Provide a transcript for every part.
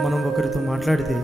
మనం ఒకరితో మాట్లాడితే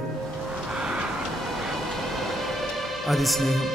అది స్నేహం.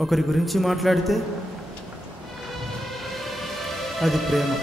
ఒకరి గురించి మాట్లాడితే అది ప్రేమ.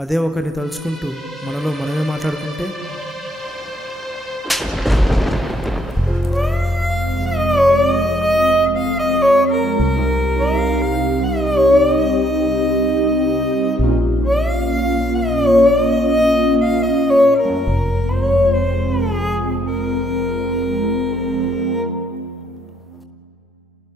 అదే ఒకరిని తలుచుకుంటూ మనలో మనమే మాట్లాడుకుంటే